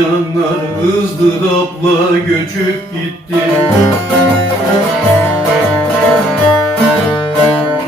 Yaşayanlar ızdırapla göçüp gitti.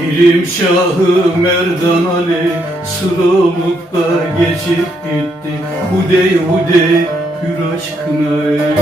Pirim Şahı Merdan Ali Sır olup da geçip gitti. Hudey hudey hür aşkına ey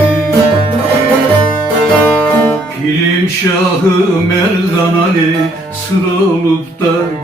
Pirim Şahı Merdan Ali Sır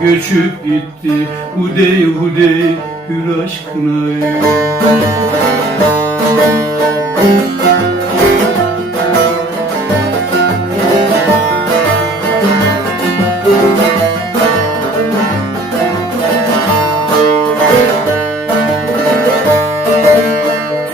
göçüp gitti. Hudey hudey hür aşkına ey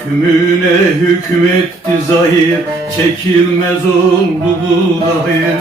Tümüne hükmetti zahir Çekilmez oldu bu zahir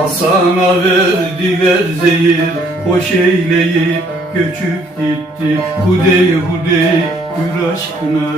Hasan'a verdiler zehir Hoş eyleyip göçüp gitti Hudey hudey hür aşkına.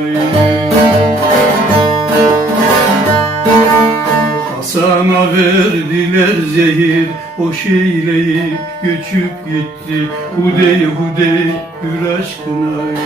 Hasan'a verdiler zehir Hoş eyleyip göçüp gitti Hudey hudey hür aşkına ey.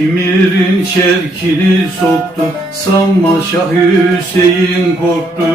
Şimir'in şerkini soktu Sanma Şah Hüseyin korktu.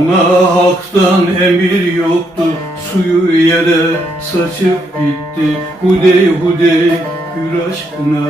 Ona haktan emir yoktu Suyu yere saçıp gitti. Hudey hudey hür aşkına.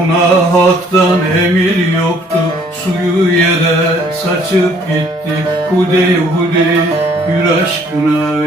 Ona haktan emir yoktu Suyu yere saçıp gitti Hudey hudey hür aşkına.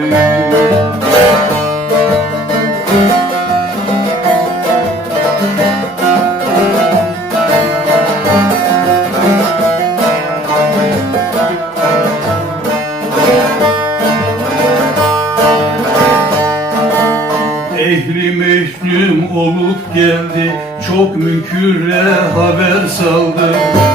Ehli mehlum olup geldi Çok münkürle haber saldı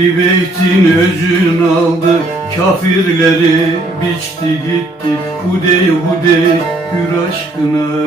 Ehli beytin özün aldı Kafirleri biçti gitti. Hudey hudey hür aşkına.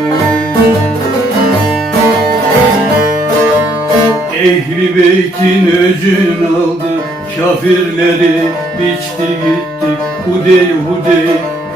Ehli beytin özün aldı Kafirleri biçti gitti. Hudey hudey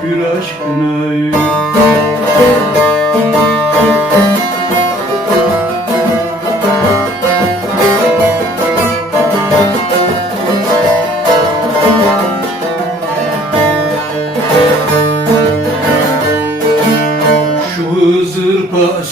hür aşkına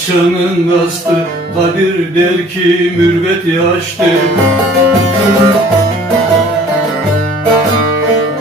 Hızır Paşa'nın astı Kadir der ki mürvet yaştır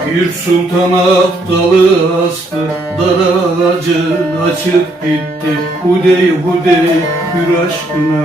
Bir sultan aptalı astı Dar ağacı açıp gitti. Hudey hudey hür aşkına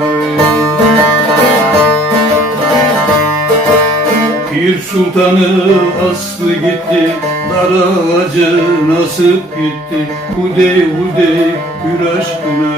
sultanı aslı gitti Dar ağacı nasıp gitti. Hudey hudey hür aşkına